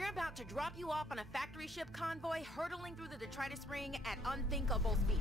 We're about to drop you off on a factory ship convoy hurtling through the detritus ring at unthinkable speed.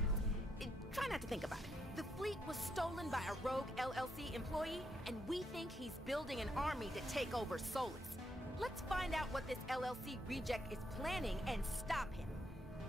Uh, Try not to think about it. The fleet was stolen by a rogue LLC employee, and we think he's building an army to take over Solus. Let's find out what this LLC reject is planning and stop him.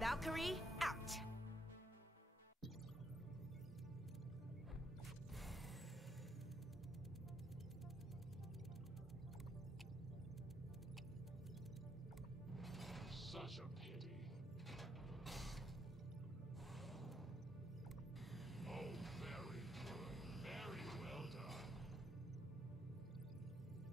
Valkyrie,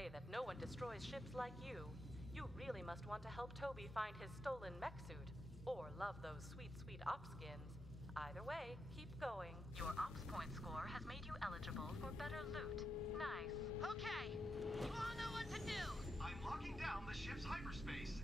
say that no one destroys ships like you. You really must want to help Toby find his stolen mech suit, or love those sweet, sweet op skins. Either way, keep going. Your ops point score has made you eligible for better loot. Nice. Okay, you all know what to do. I'm locking down the ship's hyperspace,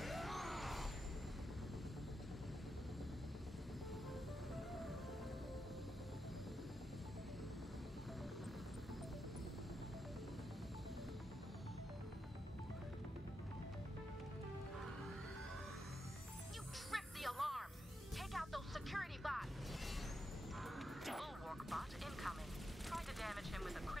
damage him with a critical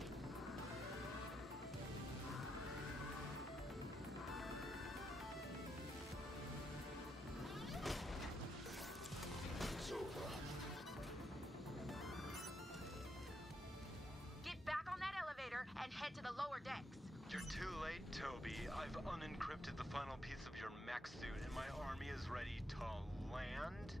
Toby. I've unencrypted the final piece of your mech suit, and my army is ready to land.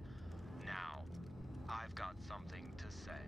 Now, I've got something to say.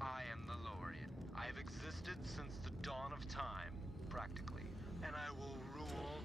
I am the Lorian. I have existed since the dawn of time, practically, and I will rule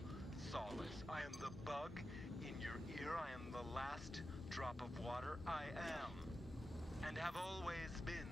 Solus. I am the bug in your ear. I am the last drop of water. I am, and have always been,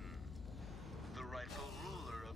the rightful ruler of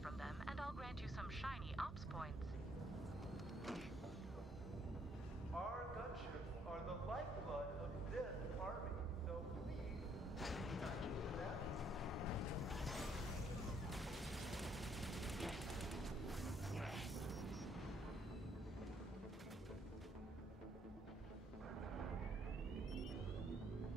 from them,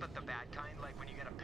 but the bad kind like when you get a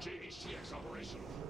GHTX operational.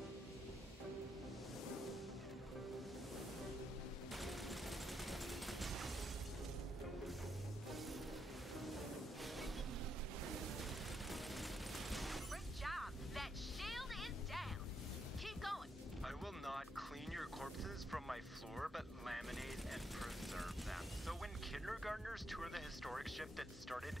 not clean your corpses from my floor, but laminate and preserve them. So when kindergartners tour the historic ship that started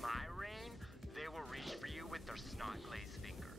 my reign, they will reach for you with their snot-glazed fingers.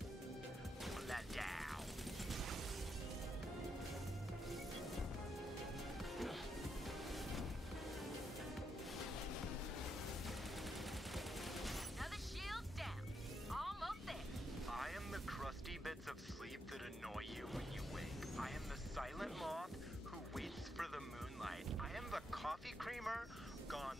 Blood